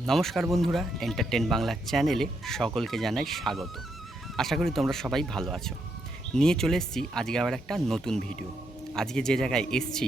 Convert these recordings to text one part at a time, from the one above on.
নমস্কার বন্ধুরা এন্টারটেন বাংলা চ্যানেলে সকলকে জানাই স্বাগত। আশা করি তোমরা সবাই ভালো আছো। নিয়ে চলে এসেছি আজকে আবার একটা নতুন ভিডিও আজকে যে জায়গায় এসছি,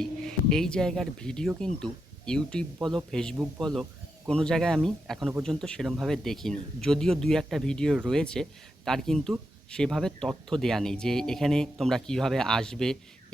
এই জায়গার ভিডিও কিন্তু ইউটিউব বলো ফেসবুক বলো, কোনো জায়গায় আমি এখনও পর্যন্ত সেরমভাবে দেখিনি। যদিও দুই একটা ভিডিও রয়েছে, তার কিন্তু সেভাবে তথ্য দেয়া নেই যে এখানে তোমরা কীভাবে আসবে,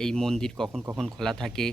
এই মন্দির কখন কখন খোলা থাকে,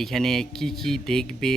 এইখানে কি কি দেখবে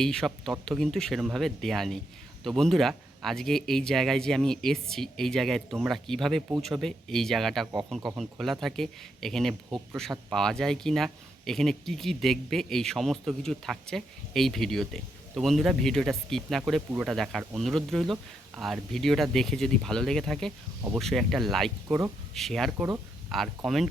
এই সব তথ্য কিন্তু সেরমভাবে দেয়া নেই। তো বন্ধুরা, আজকে এই জায়গায় যে আমি এসছি, এই জায়গায় তোমরা কীভাবে পৌঁছবে, এই জায়গাটা কখন কখন খোলা থাকে, এখানে ভোগ প্রসাদ পাওয়া যায় কি না এখানে কি কি দেখবে, এই সমস্ত কিছু থাকছে এই ভিডিওতে। তো বন্ধুরা, ভিডিওটা স্কিপ না করে পুরোটা দেখার অনুরোধ রইল। আর ভিডিওটা দেখে যদি ভালো লেগে থাকে, অবশ্যই একটা লাইক করো, শেয়ার করো, আর কমেন্ট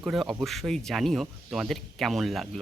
করে অবশ্যই জানিও তোমাদের কেমন লাগল।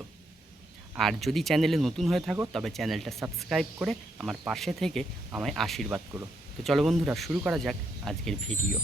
আর যদি চ্যানেলে নতুন হয়ে থাকো, তবে চ্যানেলটা সাবস্ক্রাইব করে আমার পাশে থেকে আমায় আশীর্বাদ করো। তো চলো বন্ধুরা, শুরু করা যাক আজকের ভিডিও।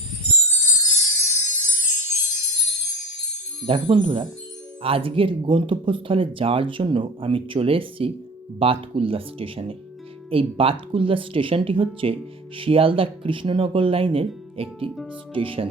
দেখো বন্ধুরা, আজকের গন্তব্যস্থলে যাওয়ার জন্য আমি চলে এসেছি বাতকুল্লা স্টেশনে। এই বাতকুল্লা স্টেশনটি হচ্ছে শিয়ালদা কৃষ্ণনগর লাইনের একটি স্টেশন।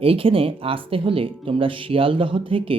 এইখানে আসতে হলে তোমরা শিয়ালদহ থেকে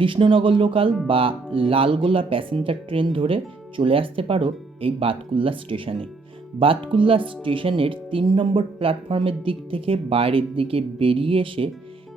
কৃষ্ণনগর লোকাল বা লালগোলা প্যাসেঞ্জার ট্রেন ধরে চলে আসতে পারো এই বাতকুল্লা স্টেশনে বাতকুল্লা স্টেশনের তিন নম্বর প্ল্যাটফর্মের দিক থেকে বাইরের দিকে বেরিয়ে এসে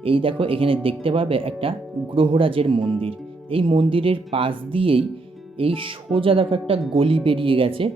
এই দেখো এখানে দেখতে পাবে একটা গ্রহরাজের মন্দির। এই মন্দিরের পাশ দিয়েই এই সোজা দেখো একটা গলি বেরিয়ে গেছে।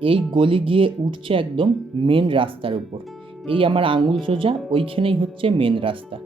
এই গলি গিয়ে উঠছে একদম মেন রাস্তার উপর। এই আমার আঙুল সোজা, ওইখানেই হচ্ছে মেন রাস্তা।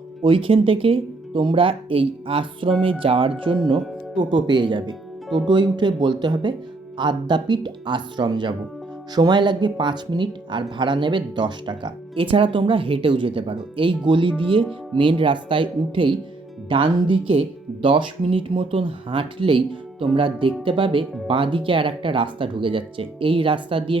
ওইখান থেকে তোমরা এই আশ্রমে যাওয়ার জন্য টোটো পেয়ে যাবে। টোটোয় উঠে বলতে হবে, আদ্যাপীঠ আশ্রম যাব। সময় লাগবে পাঁচ মিনিট আর ভাড়া নেবে দশ টাকা। এছাড়া তোমরা হেঁটেও যেতে পারো। এই গলি দিয়ে মেন রাস্তায় উঠেই ডান দিকে দশ মিনিট মতন হাঁটলেই তোমরা দেখতে পাবে বাঁদিকে আর একটা রাস্তা ঢুকে যাচ্ছে। এই রাস্তা দিয়ে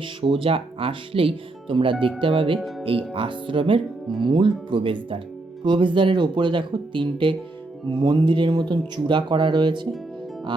সোজা আসলেই তোমরা দেখতে পাবে এই আশ্রমের মূল প্রবেশদ্বার। প্রবেশদ্বারের ওপরে দেখো তিনটে মন্দিরের মতন চূড়া করা রয়েছে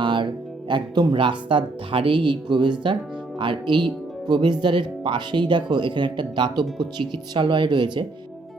আর একদম রাস্তার ধারেই এই প্রবেশদ্বার। আর এই প্রবেশদ্বারের পাশেই দেখো এখানে একটা দাতব্য চিকিৎসালয় রয়েছে।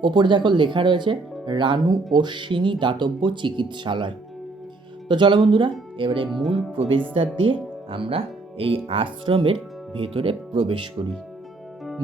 ওপরে দেখো লেখা রয়েছে, রানু অশ্বিনী দাতব্য চিকিৎসালয়। তো চলো বন্ধুরা, এবারে মূল প্রবেশদ্বার দিয়ে আমরা এই আশ্রমের ভেতরে প্রবেশ করি।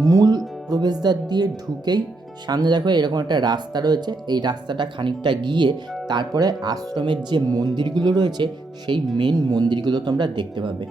মূল প্রবেশদ্বার দিয়ে ঢুকেই সামনে দেখো এরকম একটা রাস্তা রয়েছে। এই রাস্তাটা খানিকটা গিয়ে তারপরে আশ্রমের যে মন্দিরগুলো রয়েছে, সেই মেন মন্দিরগুলো তোমরা দেখতে পাবে।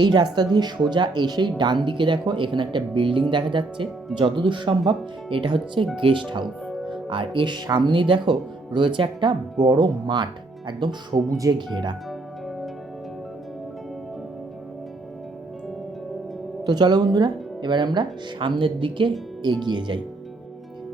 এই রাস্তা দিয়ে সোজা এসেই ডান দিকে দেখো, এখানে একটা বিল্ডিং দেখা যাচ্ছে। যতদূর সম্ভব এটা হচ্ছে গেস্ট হাউস আর এর সামনেই দেখো রয়েছে একটা বড় মাঠ, একদম সবুজে ঘেরা। তো চলো বন্ধুরা, এবার আমরা সামনের দিকে এগিয়ে যাই।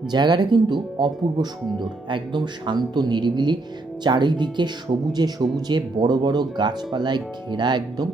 জায়গাটা কিন্তু অপূর্ব সুন্দর একদম শান্ত নিরিবিলি চারিদিকে সবুজে সবুজে বড় বড় গাছপালায় ঘেরা একদম।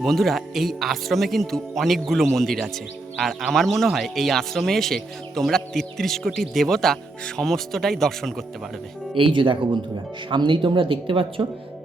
বন্ধুরা এই আশ্রমে কিন্তু অনেকগুলো মন্দির আছে। আর আমার মনে হয় এই আশ্রমে এসে তোমরা তেত্রিশ কোটি দেবতা সমস্তটাই দর্শন করতে পারবে। এই যে দেখো বন্ধুরা সামনেই তোমরা দেখতে পাচ্ছ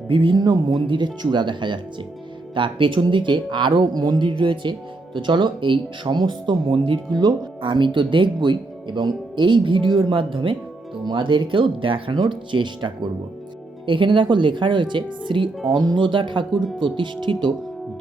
বিভিন্ন মন্দিরের চূড়া দেখা যাচ্ছে। তার পেছন দিকে আরও মন্দির রয়েছে। তো চলো এই সমস্ত মন্দিরগুলো আমি তো দেখবই এবং এই ভিডিওর মাধ্যমে তোমাদেরকেও দেখানোর চেষ্টা করব। এখানে দেখো লেখা রয়েছে, শ্রী অন্নদা ঠাকুর প্রতিষ্ঠিত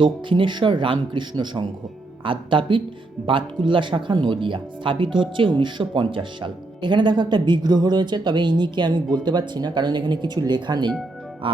দক্ষিণেশ্বর রামকৃষ্ণ সংঘ, আদ্যাপীঠ, বাতকুল্লা শাখা, নদিয়া, স্থাপিত হচ্ছে উনিশশো পঞ্চাশ সাল। এখানে দেখো একটা বিগ্রহ রয়েছে, তবে ইনিকে আমি বলতে পারছি না, কারণ এখানে কিছু লেখা নেই।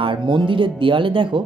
আর মন্দিরের দেওয়ালে দেখো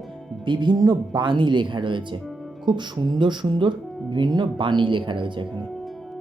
বিভিন্ন বাণী লেখা রয়েছে, খুব সুন্দর সুন্দর বিভিন্ন বাণী লেখা রয়েছে এখানে।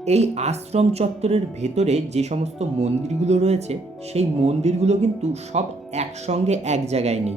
এই আশ্রম চত্বরের ভেতরে যে সমস্ত মন্দিরগুলো রয়েছে, সেই মন্দিরগুলো কিন্তু সব একসঙ্গে এক জায়গায় নেই।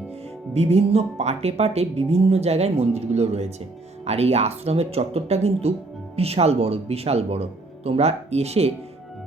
বিভিন্ন পাটে পাটে বিভিন্ন জায়গায় মন্দিরগুলো রয়েছে। আর এই আশ্রমের চত্বরটা কিন্তু বিশাল বড় বিশাল বড়। তোমরা এসে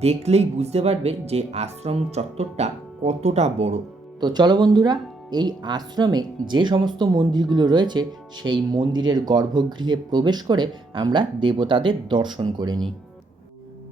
দেখলেই বুঝতে পারবে যে আশ্রম চত্বরটা কতটা বড়। তো চলো বন্ধুরা, এই আশ্রমে যে সমস্ত মন্দিরগুলো রয়েছে, সেই মন্দিরের গর্ভগৃহে প্রবেশ করে আমরা দেবতাদের দর্শন করে নিই।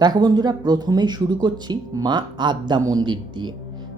দেখো বন্ধুরা, প্রথমেই শুরু করছি মা আদ্যা মন্দির দিয়ে।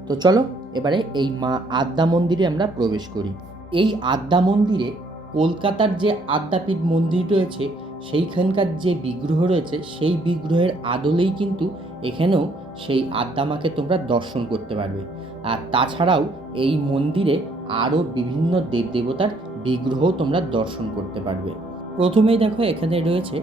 তো চলো, এবারে এই মা আদ্যা মন্দিরে আমরা প্রবেশ করি। এই আদ্যা মন্দিরে কলকাতার যে আদ্যাপীঠ মন্দির রয়েছে, সেইখানকার যে বিগ্রহ রয়েছে, সেই বিগ্রহের আদলেই কিন্তু এখানেও সেই আদ্দামাকে তোমরা দর্শন করতে পারবে। আর তাছাড়াও এই মন্দিরে আরও বিভিন্ন দেবদেবতার বিগ্রহ তোমরা দর্শন করতে পারবে। প্রথমেই দেখো, এখানে রয়েছে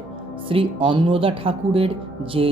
শ্রী অন্নদা ঠাকুরের যে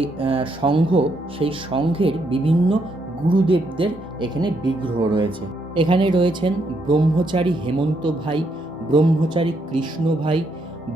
সংঘ সেই সংঘের বিভিন্ন গুরুদেবদের এখানে বিগ্রহ রয়েছে। এখানে রয়েছেন ব্রহ্মচারী হেমন্ত ভাই, ব্রহ্মচারী কৃষ্ণ ভাই,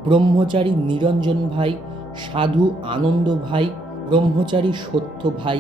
ব্রহ্মচারী নিরঞ্জন ভাই, সাধু আনন্দ ভাই, ব্রহ্মচারী সত্য ভাই,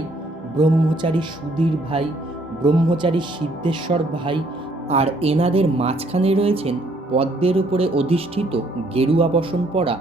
ব্রহ্মচারী সুধীর ভাই, ব্রহ্মচারী সিদ্ধেশ্বর ভাই, আর এনাদের মাঝখানে রয়েছেন পদ্মের উপরে অধিষ্ঠিত গেরুয়া বসন পরা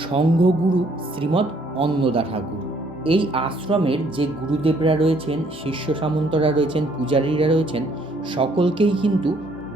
সংঘগুরু শ্রীমৎ অন্নদা ঠাকুর এই আশ্রমের যে গুরুদেবরা রয়েছেন, শিষ্য সামন্তরা রয়েছেন, পূজারীরা রয়েছেন, সকলকেই কিন্তু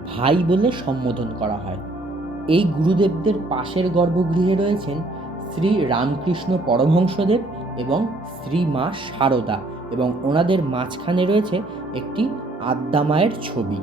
ভাই বলে সম্বোধন করা হয়। এই গুরুদেবদের পাশের গর্ভগৃহে রয়েছেন শ্রী রামকৃষ্ণ পরমহংসদেব এবং শ্রী মা শারদা এবং ওনাদের মাঝখানে রয়েছে একটি আদ্দামায়ের ছবি।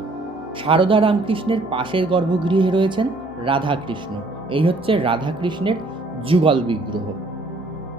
শারদা রামকৃষ্ণের পাশের গর্ভগৃহে রয়েছেন রাধাকৃষ্ণ। এই হচ্ছে রাধাকৃষ্ণের যুগল বিগ্রহ।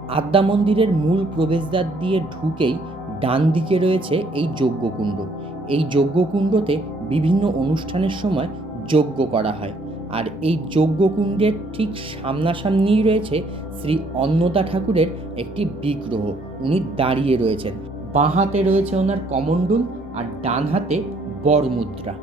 আদ্যা মন্দিরের মূল প্রবেশদ্বার দিয়ে ঢুকেই ডান দিকে রয়েছে এই যজ্ঞকুণ্ড। এই যজ্ঞকুণ্ডতে বিভিন্ন অনুষ্ঠানের সময় যজ্ঞ করা হয়। আর এই যজ্ঞকুণ্ডের ঠিক সামনাসামনিই রয়েছে শ্রী অন্নদা ঠাকুরের একটি বিগ্রহ। উনি দাঁড়িয়ে রয়েছেন। বাঁ হাতে রয়েছে ওনার কমণ্ডল আর ডান হাতে বরমুদ্রা।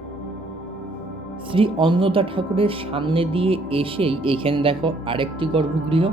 শ্রী অন্নদা ঠাকুরের সামনে দিয়ে এসেই এখানে দেখো আরেকটি গর্ভগৃহ।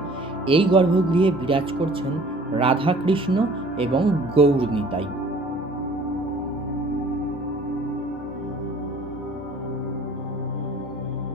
এই গর্ভগৃহে বিরাজ করছেন রাধাকৃষ্ণ এবং গৌরনিতাই।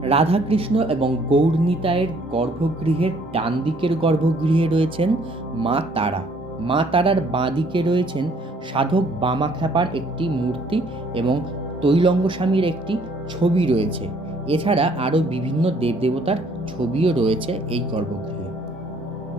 রাধাকৃষ্ণ এবং গৌরনিতায়ের গর্ভগৃহের ডান দিকের গর্ভগৃহে রয়েছেন মা তারা। মা তারার বাঁ দিকে রয়েছেন সাধক বামা খ্যাপার একটি মূর্তি এবং তৈলঙ্গ স্বামীর একটি ছবি রয়েছে। এছাড়া আরও বিভিন্ন দেবদেবতার ছবিও রয়েছে এই গর্ভগৃহে।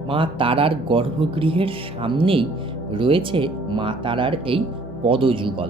মা তারার গর্ভগৃহের সামনেই রয়েছে মা তারার এই পদযুগল।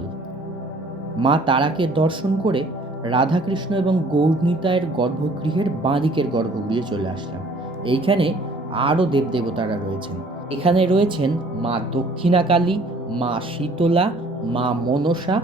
মা তারাকে দর্শন করে রাধাকৃষ্ণ এবং গৌরনিতায়ের গর্ভগৃহের বাঁদিকের গর্ভগৃহে চলে আসলাম। এইখানে আরও দেবদেবতারা রয়েছেন। এখানে রয়েছেন মা দক্ষিণাকালী, মা শীতলা, মা মনসা,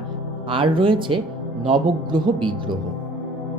আর রয়েছে নবগ্রহ বিগ্রহ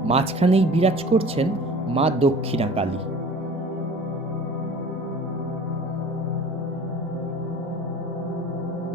মাঝখানেই বিরাজ করছেন মা দক্ষিণাকালী।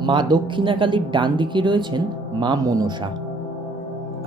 মা দক্ষিণাকালীর ডান দিকে রয়েছেন মা মনসা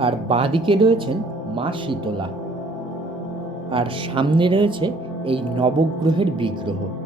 আর বাঁ দিকে রয়েছেন মা শীতলা। আর সামনে রয়েছে এই নবগ্রহের বিগ্রহ।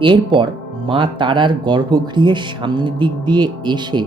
এরপর মা তারার গর্ভগৃহের সামনের দিক দিয়ে এসে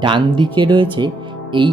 ডান দিকে রয়েছে এই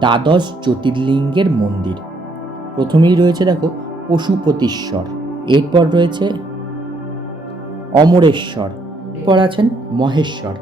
দ্বাদশ জ্যোতির্লিঙ্গের মন্দির। প্রথমেই রয়েছে দেখো পশুপতিশ্বর এরপর রয়েছে অমরেশ্বর, এরপর আছেন মহেশ্বর,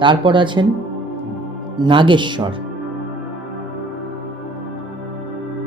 তারপর আছেন নাগেশ্বর,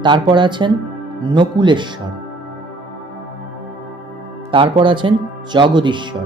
তারপর আছেন নকুলেশ্বর। তারপর আছেন জগদীশ্বর।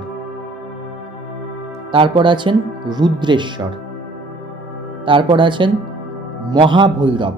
তারপর আছেন রুদ্রেশ্বর। তারপর আছেন মহাভৈরব।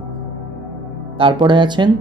তারপরে আছেন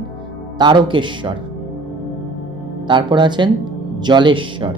তারকেশ্বর। তারপর আছেন জলেশ্বর।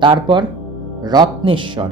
তারপর রত্নেশ্বর।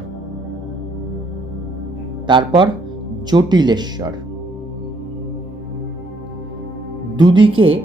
তারপর জটিলেশ্বর। দুদিকে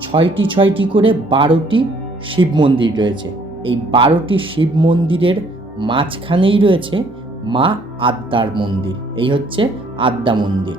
ছয়টি ছয়টি করে বারোটি শিব মন্দির রয়েছে। এই বারোটি শিব মন্দিরের মাঝখানেই রয়েছে মা আদ্যার মন্দির। এই হচ্ছে আদ্যা মন্দির।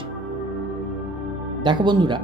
দেখো বন্ধুরা,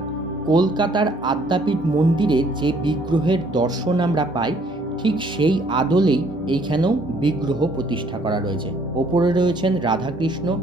কলকাতার আদ্যাপীঠ মন্দিরে যে বিগ্রহের দর্শন আমরা পাই, ঠিক সেই আদলেই এইখানেও বিগ্রহ প্রতিষ্ঠা করা রয়েছে। ওপরে রয়েছেন রাধাকৃষ্ণ,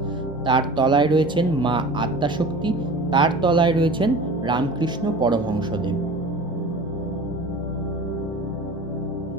তার তলায় রয়েছেন মা আদ্যাশক্তি, তার তলায় রয়েছেন রামকৃষ্ণ পরমহংসদেব।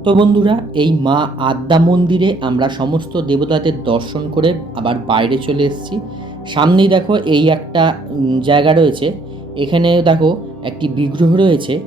তো বন্ধুরা, এই মা আদ্যা মন্দিরে আমরা সমস্ত দেবতাদের দর্শন করে আবার বাইরে চলে এসেছি। সামনেই দেখো এই একটা জায়গা রয়েছে। এখানে দেখো একটি বিগ্রহ রয়েছে।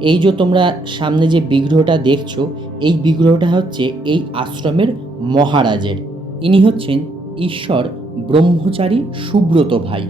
এই যে তোমরা সামনে যে বিগ্রহটা দেখছ, এই বিগ্রহটা হচ্ছে এই আশ্রমের মহারাজের। ইনি হচ্ছেন ঈশ্বর ব্রহ্মচারী সুব্রত ভাই।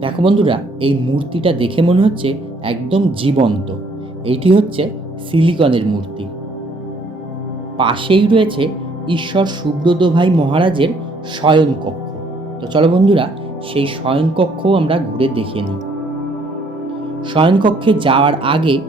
দেখো বন্ধুরা, এই মূর্তিটা দেখে মনে হচ্ছে একদম জীবন্ত। এইটি হচ্ছে সিলিকনের মূর্তি। পাশেই রয়েছে ঈশ্বর সুব্রত ভাই মহারাজের শয়নকক্ষ। তো চলো বন্ধুরা, সেই শয়নকক্ষও আমরা ঘুরে দেখে নিই। শয়নকক্ষে যাওয়ার আগে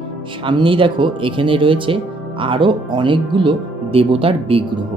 সামনেই দেখো, এখানে রয়েছে আরও অনেকগুলো দেবতার বিগ্রহ।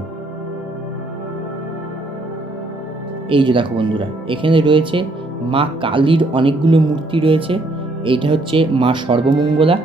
এই যে দেখো বন্ধুরা, এখানে রয়েছে মা কালীর অনেকগুলো মূর্তি রয়েছে। এইটা হচ্ছে মা সর্বমঙ্গলা।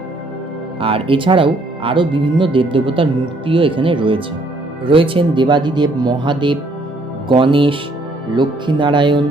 আর এছাড়াও আরও বিভিন্ন দেবদেবতার মূর্তিও এখানে রয়েছে। রয়েছেন দেবাদিদেব, মহাদেব, গণেশ, লক্ষ্মীনারায়ণ,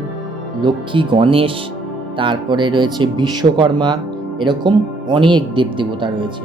লক্ষ্মী গণেশ, তারপরে রয়েছে বিশ্বকর্মা, এরকম অনেক দেবদেবতা রয়েছে।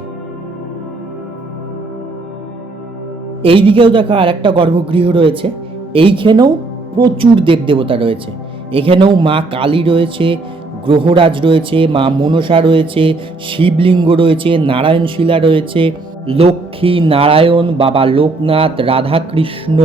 এই দিকেও দেখো আর একটা গর্ভগৃহ রয়েছে, এইখানেও প্রচুর দেবদেবতা রয়েছে। এখানেও মা কালী রয়েছে গ্রহরাজ রয়েছে, মা মনসা রয়েছে, শিবলিঙ্গ রয়েছে নারায়ণশিলা রয়েছে, লক্ষ্মী নারায়ণ, বাবা লোকনাথ, রাধাকৃষ্ণ,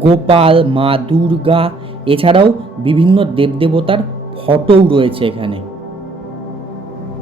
গোপাল, মা দুর্গা, এছাড়াও বিভিন্ন দেবদেবতার ফটোও রয়েছে এখানে।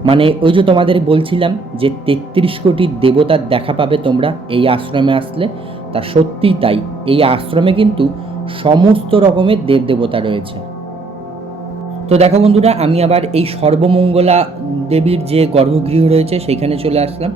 মানে ওই যে তোমাদের বলছিলাম যে তেত্রিশ কোটি দেবতার দেখা পাবে তোমরা এই আশ্রমে আসলে, তা সত্যিই তাই। এই আশ্রমে কিন্তু সমস্ত রকমের দেবদেবতা রয়েছে। তো দেখো বন্ধুরা, আমি আবার এই সর্বমঙ্গলা দেবীর যে গর্ভগৃহ রয়েছে সেখানে চলে আসলাম।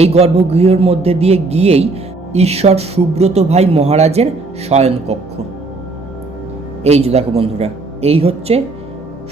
এই গর্ভগৃহের মধ্যে দিয়ে গিয়েই ঈশ্বর সুব্রত ভাই মহারাজের শয়নকক্ষ। এই যে দেখো বন্ধুরা, এই হচ্ছে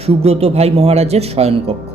সুব্রত ভাই মহারাজের শয়নকক্ষ।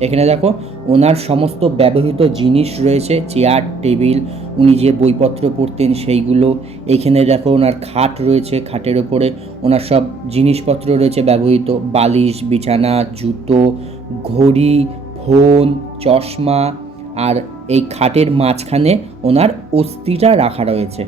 এখানে দেখো, ওনার সমস্ত ব্যবহৃত জিনিস রয়েছে, চেয়ার, টেবিল, উনি যে বইপত্র পড়তেন সেইগুলো। এইখানে দেখো, ওনার খাট রয়েছে খাটের ওপরে, ওনার সব জিনিসপত্র রয়েছে ব্যবহৃত। বালিশ, বিছানা, জুতো, ঘড়ি, ফোন, চশমা, আর এই খাটের মাঝখানে ওনার অস্থিটা রাখা রয়েছে।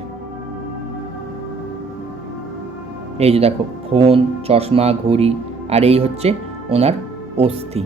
এই যে দেখো, ফোন, চশমা, ঘড়ি, আর এই হচ্ছে ওনার অস্থি।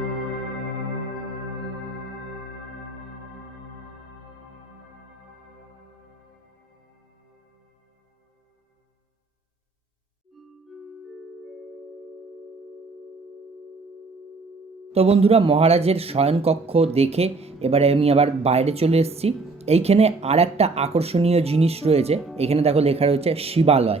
তো বন্ধুরা, মহারাজের শয়নকক্ষ দেখে এবারে আমি আবার বাইরে চলে এসেছি। এইখানে আর একটা আকর্ষণীয় জিনিস রয়েছে। এখানে দেখো লেখা রয়েছে শিবালয়।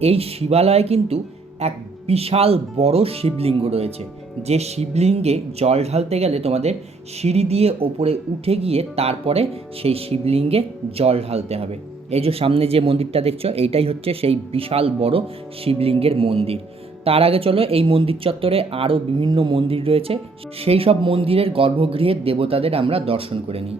এই শিবালয়ে কিন্তু এক বিশাল বড় শিবলিঙ্গ রয়েছে। যে শিবলিঙ্গে জল ঢালতে গেলে তোমাদের সিঁড়ি দিয়ে ওপরে উঠে গিয়ে তারপরে সেই শিবলিঙ্গে জল ঢালতে হবে। এই যে সামনে যে মন্দিরটা দেখছ, এইটাই হচ্ছে সেই বিশাল বড় শিবলিঙ্গের মন্দির। তার আগে চলো এই মন্দির চত্বরে আরও বিভিন্ন মন্দির রয়েছে। সেই সব মন্দিরের গর্ভগৃহের দেবতাদের আমরা দর্শন করে নিই।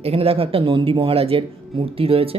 এখানে দেখো একটা নন্দী মহারাজের মূর্তি রয়েছে।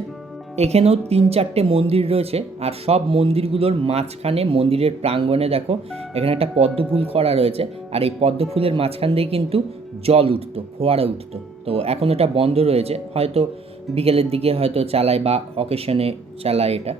এখানেও তিন চারটে মন্দির রয়েছে আর সব মন্দিরগুলোর মাঝখানে মন্দিরের প্রাঙ্গণে দেখো এখানে একটা পদ্ম ফুল করা রয়েছে আর এই পদ্ম ফুলের মাঝখান দিয়ে কিন্তু জল উঠতো, ফোয়ারা উঠতো। তো এখন এটা বন্ধ রয়েছে। হয়তো বিকেলের দিকে হয়তো চালায় বা অকেশনে চালায় এটা।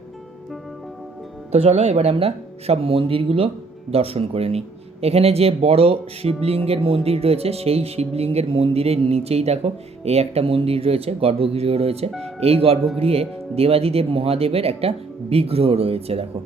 তো চলো এবার আমরা সব মন্দিরগুলো দর্শন করে নিই এখানে যে বড় শিবলিঙ্গের মন্দির রয়েছে, সেই শিবলিঙ্গের মন্দিরের নিচেই দেখো এই একটা মন্দির রয়েছে, গর্ভগৃহ রয়েছে। এই গর্ভগৃহে দেবাদিদেব মহাদেবের একটা বিগ্রহ রয়েছে, দেখো।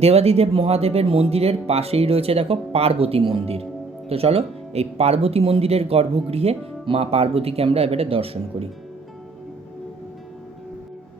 দেবাদিদেব মহাদেবের মন্দিরের পাশেই রয়েছে, দেখো, পার্বতী মন্দির। তো চলো, এই পার্বতী মন্দিরের গর্ভগৃহে মা পার্বতীকে আমরা এবারে দর্শন করি।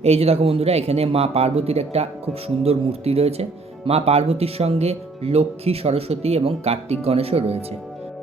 এই যে দেখো বন্ধুরা, এখানে মা পার্বতীর একটা খুব সুন্দর মূর্তি রয়েছে। মা পার্বতীর সঙ্গে লক্ষ্মী সরস্বতী এবং কার্তিক গণেশও রয়েছে।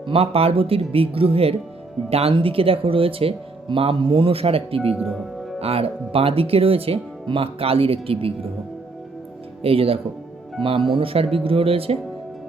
মা পার্বতীর বিগ্রহের ডান দিকে দেখো রয়েছে মা মনসার একটি বিগ্রহ, আর বাঁ দিকে রয়েছে মা কালীর একটি বিগ্রহ। এই যে দেখো, মা মনসার বিগ্রহ রয়েছে,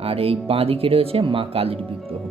আর এই বাঁ দিকে রয়েছে মা কালীর বিগ্রহ।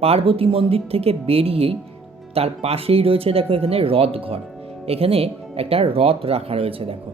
পার্বতী মন্দির থেকে বেরিয়েই তার পাশেই রয়েছে দেখো এখানে রথ ঘর। এখানে একটা রথ রাখা রয়েছে দেখো।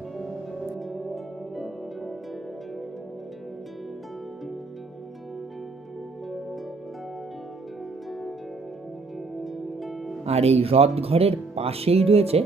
আর এই রথ ঘরের পাশেই রয়েছে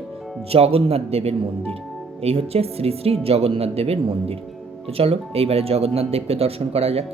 জগন্নাথ দেবের মন্দির। এই হচ্ছে শ্রী শ্রী জগন্নাথ দেবের মন্দির। তো চলো, এইবারে জগন্নাথ দেবকে দর্শন করা যাক।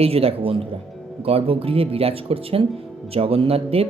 এই যে দেখো বন্ধুরা, গর্ভগৃহে বিরাজ করছেন জগন্নাথ দেব,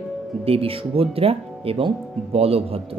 দেবী সুভদ্রা এবং বলভদ্র।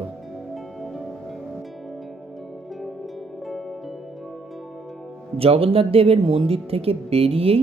জগন্নাথ দেবের মন্দির থেকে বেরিয়েই,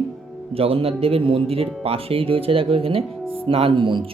জগন্নাথ দেবের মন্দিরের পাশেই রয়েছে দেখো এখানে স্নান মঞ্চ।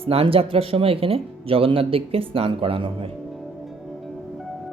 স্নান যাত্রার সময় এখানে জগন্নাথ দেবকে স্নান করানো হয়।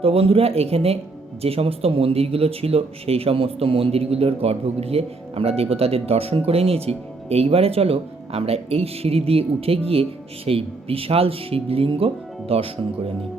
তো বন্ধুরা, এখানে যে সমস্ত মন্দিরগুলো ছিল, সেই সমস্ত মন্দিরগুলোর গর্ভগৃহে আমরা দেবতাদের দর্শন করে নিয়েছি। এইবারে চলো আমরা এই সিঁড়ি দিয়ে উঠে গিয়ে সেই বিশাল শিবলিঙ্গ দর্শন করে নিই।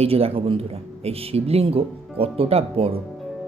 এই যে দেখো বন্ধুরা, এই শিবলিঙ্গ কতটা বড়,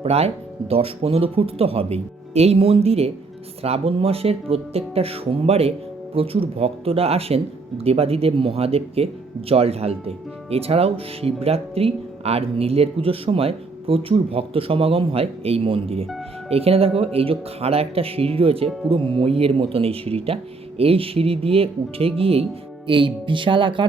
প্রায় দশ পনেরো ফুট তো হবেই। এই মন্দিরে শ্রাবণ মাসের প্রত্যেকটা সোমবারে প্রচুর ভক্তরা আসেন দেবাদিদেব মহাদেবকে জল ঢালতে। এছাড়াও শিবরাত্রি আর নীলের পুজোর সময় প্রচুর ভক্ত সমাগম হয় এই মন্দিরে। এখানে দেখো, এই যে খাড়া একটা সিঁড়ি রয়েছে, পুরো মইয়ের মতন এই সিঁড়িটা। এই সিঁড়ি দিয়ে উঠে গিয়েই এই বিশাল আকার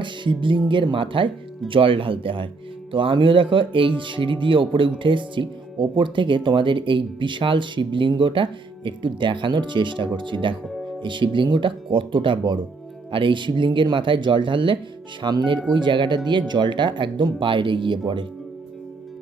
শিবলিঙ্গের মাথায় জল ঢালতে হয়। তো আমিও দেখো, এই সিঁড়ি দিয়ে ওপরে উঠে এসেছি। ওপর থেকে তোমাদের এই বিশাল শিবলিঙ্গটা একটু দেখানোর চেষ্টা করছি, দেখো। এই শিবলিঙ্গটা কতটা বড়? আর এই শিবলিঙ্গের মাথায় জল ঢাললে সামনের ওই জায়গাটা দিয়ে জলটা একদম বাইরে গিয়ে পড়ে।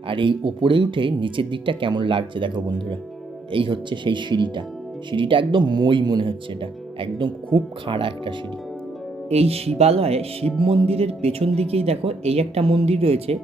আর এই ওপরে উঠে নিচের দিকটা কেমন লাগছে দেখো বন্ধুরা। এই হচ্ছে সেই সিঁড়িটা। সিঁড়িটা একদম মই মনে হচ্ছে এটা। একদম খুব খাড়া একটা সিঁড়ি। এই শিবালয়ে শিব মন্দিরের পেছন দিকেই দেখো এই একটা মন্দির রয়েছে।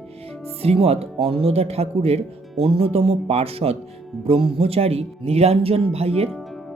শ্রীমৎ অন্নদা ঠাকুরের অন্যতম পার্ষদ ব্রহ্মচারী নিরঞ্জন ভাইয়ের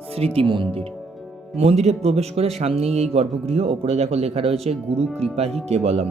স্মৃতি মন্দির। মন্দিরে প্রবেশ করে সামনেই এই গর্ভগৃহ, ওপরে দেখো লেখা রয়েছে, গুরু কৃপাহি কেবলম।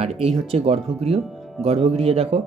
আর এই হচ্ছে গর্ভগৃহ। গর্ভগৃহে দেখো,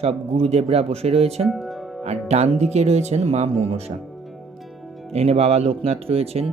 সব গুরুদেবরা বসে রয়েছেন, আর ডান দিকে রয়েছেন মা মনসা। এনে বাবা লোকনাথ রয়েছেন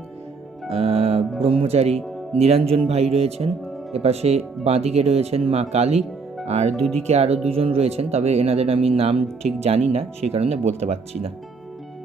ব্রহ্মচারী নিরঞ্জন ভাই রয়েছেন, এপাশে বাঁদিকে রয়েছেন মা কালী, আর দুদিকে আরও দুজন রয়েছেন, তবে এনাদের আমি নাম ঠিক জানি না, সেই কারণে বলতে পারছি না।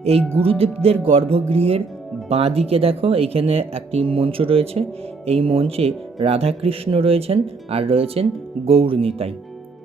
এই গুরুদেবদের গর্ভগৃহের বাঁদিকে দেখো এখানে একটি মঞ্চ রয়েছে। এই মঞ্চে রাধাকৃষ্ণ রয়েছেন আর রয়েছেন গৌরনীতাই।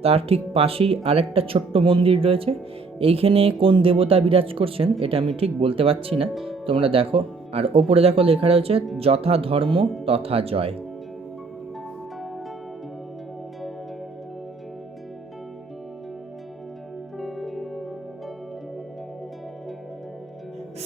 তার ঠিক পাশেই আরেকটা ছোট্ট মন্দির রয়েছে। এইখানে কোন দেবতা বিরাজ করছেন এটা আমি ঠিক বলতে পারছি না। তোমরা দেখো, আর ওপরে দেখো লেখা রয়েছে যথা ধর্ম তথা জয়।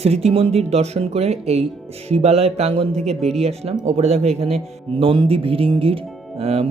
স্মৃতি মন্দির দর্শন করে এই শিবালয় প্রাঙ্গণ থেকে বেরিয়ে আসলাম। ওপরে দেখো এখানে নন্দী ভিরিঙ্গির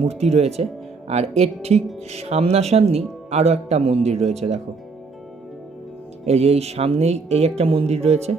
মূর্তি রয়েছে। আর এর ঠিক সামনাসামনি আরও একটা মন্দির রয়েছে, দেখো। এই যে এই সামনেই এই একটা মন্দির রয়েছে।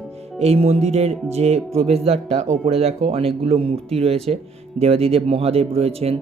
এই মন্দিরের যে প্রবেশদ্বারটা, ওপরে দেখো অনেকগুলো মূর্তি রয়েছে। দেবাদিদেব মহাদেব রয়েছেন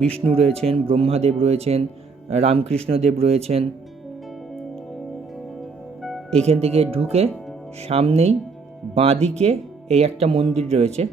বিষ্ণু রয়েছেন, ব্রহ্মাদেব রয়েছেন, রামকৃষ্ণদেব রয়েছেন। এখান থেকে ঢুকে সামনেই বাঁদিকে এই একটা মন্দির রয়েছে।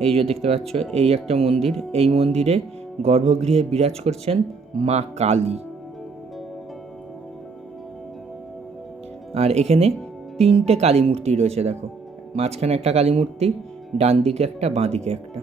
এই যে দেখতে পাচ্ছ, এই একটা মন্দির। এই মন্দিরে গর্ভগৃহে বিরাজ করছেন মা কালী। আর এখানে তিনটে কালী মূর্তি রয়েছে, দেখো। মাঝখানে একটা কালী মূর্তি, ডান দিকে একটা, বাঁ দিকে একটা।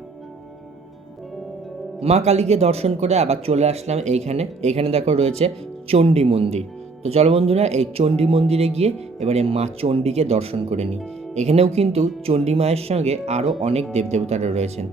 মা কালীকে দর্শন করে আবার চলে আসলাম এইখানে। এখানে দেখো রয়েছে চণ্ডী মন্দির। তো চলো বন্ধুরা, এই চণ্ডী মন্দিরে গিয়ে এবারে মা চণ্ডীকে দর্শন করে নিই। এখানেও কিন্তু চণ্ডী মায়ের সঙ্গে আরও অনেক দেবদেবতারা রয়েছেন।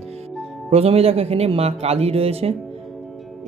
প্রথমে দেখো এখানে মা কালী রয়েছে।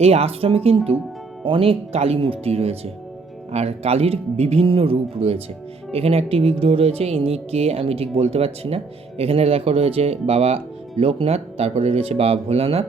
এই আশ্রমে কিন্তু অনেক কালী মূর্তি রয়েছে আর কালীর বিভিন্ন রূপ রয়েছে। এখানে একটি বিগ্রহ রয়েছে, ইনি কে আমি ঠিক বলতে পারছি না। এখানে দেখো রয়েছে বাবা লোকনাথ, তারপরে রয়েছে বাবা ভোলানাথ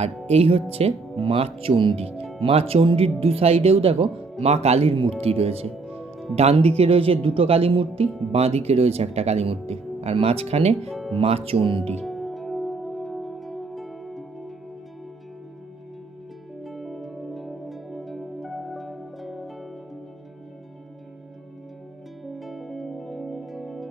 আর এই হচ্ছে মা চণ্ডী। মা চণ্ডীর দু সাইডেও দেখো মা কালীর মূর্তি রয়েছে। ডান দিকে রয়েছে দুটো কালী মূর্তি, বাঁ দিকে রয়েছে একটা কালী মূর্তি, আর মাঝখানে মা চণ্ডী।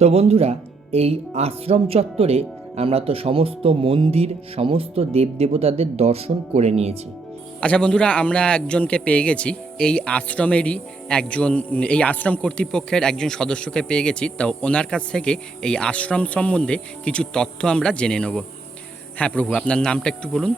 তো বন্ধুরা, এই আশ্রম চত্বরে আমরা তো সমস্ত মন্দির সমস্ত দেবদেবতাদের দর্শন করে নিয়েছি। আচ্ছা বন্ধুরা আমরা একজনকে পেয়ে গেছি। এই আশ্রমেরই একজন এই আশ্রম কর্তৃপক্ষের একজন সদস্যকে পেয়ে গেছি। তো ওনার কাছ থেকে এই আশ্রম সম্বন্ধে কিছু তথ্য আমরা জেনে নেব। হ্যাঁ প্রভু আপনার নামটা একটু বলুন।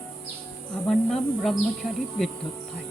আমার নাম ব্রহ্মচারী বিদ্যুৎ ভাই।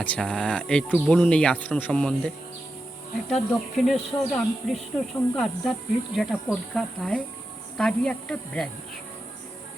আচ্ছা একটু বলুন এই আশ্রম সম্বন্ধে। এটা দক্ষিণেশ্বর রামকৃষ্ণ সংঘ আধ্যাত্মিক যেটা কলকাতায় তারই একটা ব্রাঞ্চ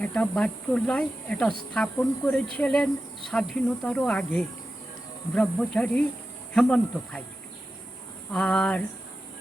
এটা বাটকুল্লায় এটা স্থাপন করেছিলেন স্বাধীনতারও আগে ব্রহ্মচারী হেমন্ত ভাই। আর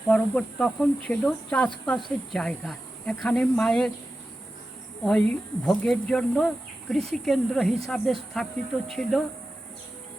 পরবর্তী তখন ছিল চাষবাসের জায়গা। এখানে মায়ের ওই ভোগের জন্য কৃষিকেন্দ্র হিসাবে স্থাপিত ছিল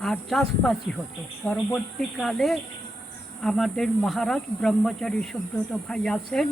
আর চাষবাসই হতো। পরবর্তীকালে আমাদের মহারাজ ব্রহ্মচারী সুব্রত ভাই আসেন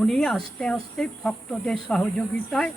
উনি আস্তে আস্তে ভক্তদের সহযোগিতায়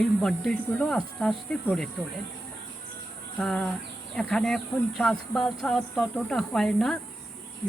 এই মন্দিরগুলো আস্তে আস্তে গড়ে তোলেন। তা এখানে এখন চাষবাস আর ততটা হয় না,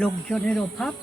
লোকজনের অভাব।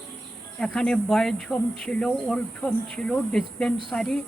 এখানে বয়েজ হোম ছিল ওল্ড হোম ছিল ডিসপেন্সারি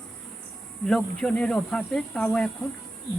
লোকজনের অভাবে তাও এখন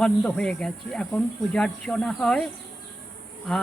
বন্ধ হয়ে গেছে। এখন পূজার্চনা হয়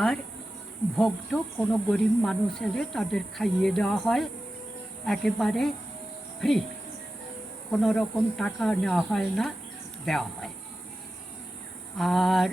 আর ভোগ তো কোনো গরিব মানুষ এলে তাদের খাইয়ে দেওয়া হয়। একেবারে ফ্রি কোনো রকম টাকা নেওয়া হয় না দেওয়া হয়। আর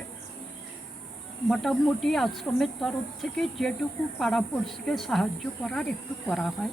মোটামুটি আশ্রমের তরফ থেকে যেটুকু পাড়াপড়শিকে সাহায্য করার একটু করা হয়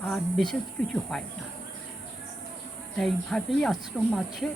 আর বিশেষ কিছু হয় না। তাই এইভাবেই আশ্রম আছে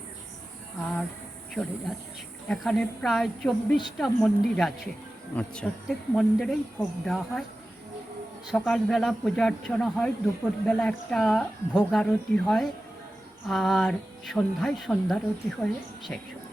আর চলে যাচ্ছে। এখানে প্রায় চব্বিশটা মন্দির আছে। আচ্ছা। প্রত্যেক মন্দিরেই ভোগ দেওয়া হয়। সকালবেলা পূজা অর্চনা হয় দুপুরবেলা একটা ভোগ আরতি হয় আর সন্ধ্যায় সন্ধ্যারতি হয়ে শেষ হয়ে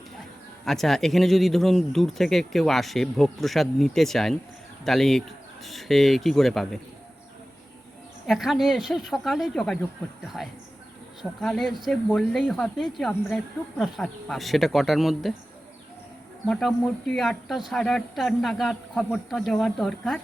আচ্ছা এখানে যদি ধরুন দূর থেকে কেউ আসে ভোগ প্রসাদ নিতে চান তাহলে সে কি করে পাবে? এখানে এসে সকালে যোগাযোগ করতে হয়। সকালে এসে বললেই হবে যে আমরা একটু প্রসাদ পাবো। সেটা কটার মধ্যে? মোটামুটি আটটা সাড়ে আটটার নাগাদ খবরটা দেওয়া দরকার।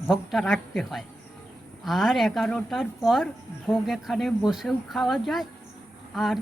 ভোগটা রাখতে হয়। আর এগারোটার পর ভোগ এখানে বসেও খাওয়া যায় আর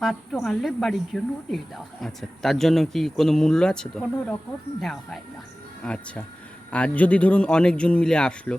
পাত্র আনলে বাড়ির জন্য দিয়ে দেওয়া হয়। আচ্ছা তার জন্য কি কোনো মূল্য আছে তো? কোনো রকম দেওয়া হয় না। আচ্ছা আর যদি ধরুন অনেকজন মিলে আসলো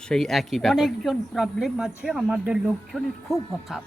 সেই একই ব্যাপার। অনেকজন প্রবলেম আছে আমাদের লোকজনের খুব অভাব।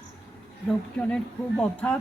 লোকজনের খুব অভাব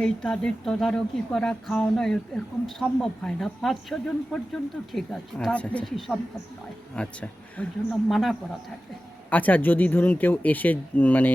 এই তাদের তদারকি করা খাওয়ানো এরকম সম্ভব হয় না। পাঁচ ছজন পর্যন্ত ঠিক আছে তার আচ্ছা, আচ্ছা। বেশি সম্ভব নয়। আচ্ছা। ওই জন্য মানা করা থাকে। আচ্ছা যদি ধরুন কেউ এসে মানে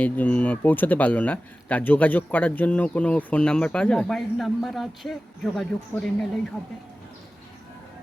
পৌঁছতে পারল না তার যোগাযোগ করার জন্য কোনো ফোন নাম্বার পাওয়া যায় মোবাইল নাম্বার আছে যোগাযোগ করে নিলেই হবে।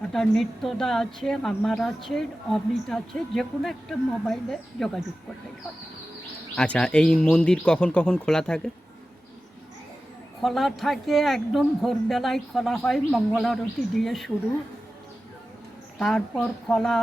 ওটা নিত্যদা আছে আমার আছে অমিত আছে যে কোনো একটা মোবাইলে যোগাযোগ করলেই হবে। আচ্ছা এই মন্দির কখন কখন খোলা থাকে? খোলা থাকে একদম ভোরবেলায় খোলা হয় মঙ্গলারতি দিয়ে শুরু। তারপর খোলা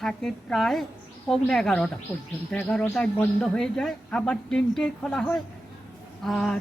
থাকে প্রায় পৌনে এগারোটা পর্যন্ত। এগারোটায় বন্ধ হয়ে যায় আবার তিনটেই খোলা হয় আর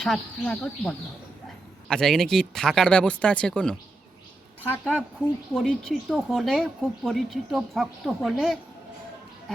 সাতটা নাগাদ বন্ধ হয়ে যায়। আচ্ছা এখানে কি থাকার ব্যবস্থা আছে কোনো? থাকা খুব পরিচিত হলে খুব পরিচিত ভক্ত হলে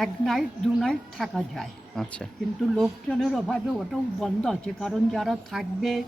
এক নাইট দু নাইট থাকা যায়। আচ্ছা। কিন্তু লোকজনের অভাবে ওটাও বন্ধ আছে কারণ যারা থাকবে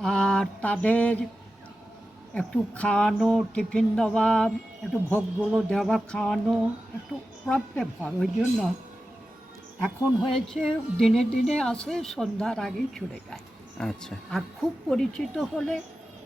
আর তাদের একটু খাওয়ানো টিফিন দেওয়া একটু ভোগগুলো দেওয়া খাওয়ানো একটু প্রবলেম হয় ওই জন্য এখন হয়েছে দিনে দিনে আসে সন্ধ্যার আগেই চলে যায়। আচ্ছা। আর খুব পরিচিত হলে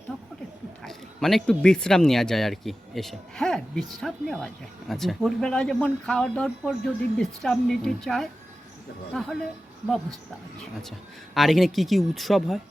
তখন একটু থাকে। মানে একটু বিশ্রাম নেওয়া যায় আর কি এসে? হ্যাঁ বিশ্রাম নেওয়া যায়। আচ্ছা। দুপুরবেলা যেমন খাওয়া দাওয়ার পর যদি বিশ্রাম নিতে চায় তাহলে ব্যবস্থা আছে। আচ্ছা আর এখানে কি কি উৎসব হয়?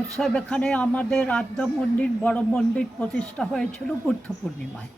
উৎসব এখানে আমাদের আদ্যা মন্দির বড় মন্দির প্রতিষ্ঠা হয়েছিল বুদ্ধ পূর্ণিমায়।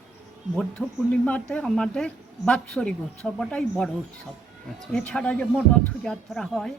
বুদ্ধ পূর্ণিমাতে আমাদের বাৎসরিক উৎসব ওটাই বড় উৎসব। আচ্ছা। এছাড়া যেমন রথযাত্রা হয়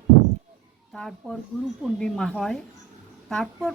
তারপর গুরু পূর্ণিমা হয় তারপর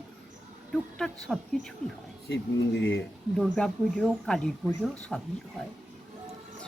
টুকটাক সব কিছুই হয়। শিব মন্দিরে। দুর্গা পুজো কালী পুজো সবই হয়।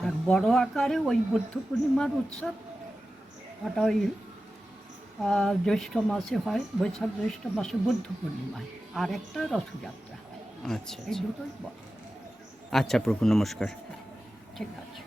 আর বড় আকারে ওই বুদ্ধ পূর্ণিমার উৎসব ওটা ওই জ্যৈষ্ঠ মাসে হয় বৈশাখ জ্যৈষ্ঠ মাসে বুদ্ধ পূর্ণিমায় আর একটা রথযাত্রা হয়। আচ্ছা এই আচ্ছা। দুটোই আচ্ছা প্রভু নমস্কার। ঠিক আছে।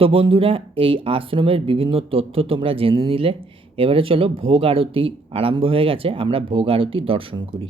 তো বন্ধুরা এই আশ্রমের বিভিন্ন তথ্য তোমরা জেনে নিলে। এবারে চলো ভোগ আরতি আরম্ভ হয়ে গেছে আমরা ভোগ আরতি দর্শন করি।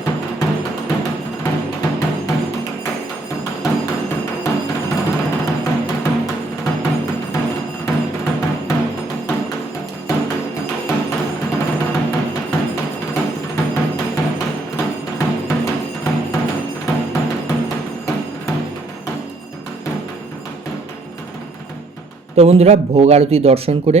বন্ধুরা, ভোগ আরতি দর্শন করে,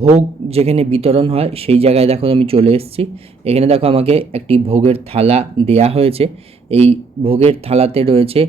ভোগ যেখানে বিতরণ হয়, সেই জায়গায় দেখো আমি চলে এসেছি। এখানে দেখো আমাকে একটি ভোগের থালা দেয়া হয়েছে। এই ভোগের থালাতে রয়েছে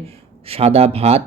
সাদা ভাত,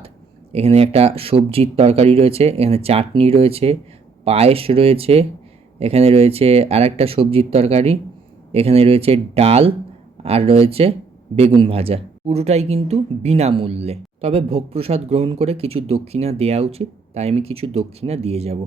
এখানে একটা সবজির তরকারি রয়েছে, এখানে চাটনি রয়েছে, পায়েস রয়েছে, এখানে রয়েছে আর একটা সবজির তরকারি, এখানে রয়েছে ডাল, আর রয়েছে বেগুন ভাজা। পুরোটাই কিন্তু বিনামূল্যে। তবে ভোগ প্রসাদ গ্রহণ করে কিছু দক্ষিণা দেওয়া উচিত। তাই আমি কিছু দক্ষিণা দিয়ে যাব।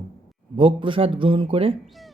ভোগ প্রসাদ গ্রহণ করে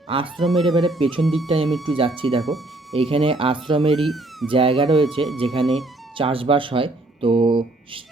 আশ্রমের এবারে পেছন দিকটায় আমি একটু যাচ্ছি, দেখো। এইখানে আশ্রমেরই জায়গা রয়েছে যেখানে চাষবাস হয়। তো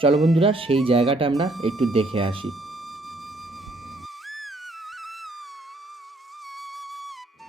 চলো বন্ধুরা, সেই জায়গাটা আমরা একটু দেখে আসি।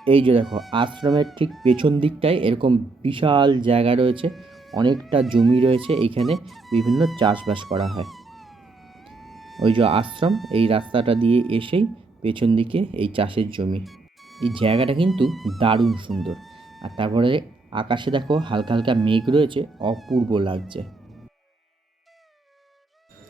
এই যে দেখো, আশ্রমের ঠিক পেছন দিকটায় এরকম বিশাল জায়গা রয়েছে। অনেকটা জমি রয়েছে। এইখানে বিভিন্ন চাষবাস করা হয়। ওই যে আশ্রম, এই রাস্তাটা দিয়ে এসেই পেছন দিকে এই চাষের জমি। এই জায়গাটা কিন্তু দারুণ সুন্দর। আর তারপরে আকাশে দেখো হালকা হালকা মেঘ রয়েছে, অপূর্ব লাগছে।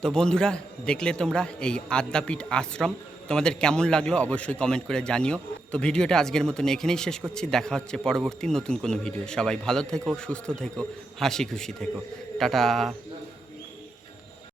তো বন্ধুরা, দেখলে তোমরা এই আদ্যাপীঠ আশ্রম। তোমাদের কেমন লাগল অবশ্যই কমেন্ট করে জানিও। তো ভিডিওটা আজকের মতন এখানেই শেষ করছি। দেখা হচ্ছে পরবর্তী নতুন কোনো ভিডিও। সবাই ভালো থেকো, সুস্থ থেকো, হাসি খুশি থেকো। টাটা!